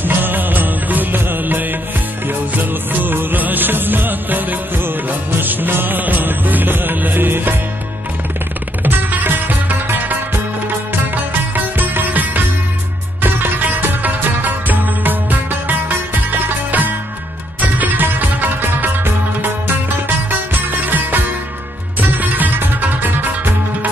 Krishna.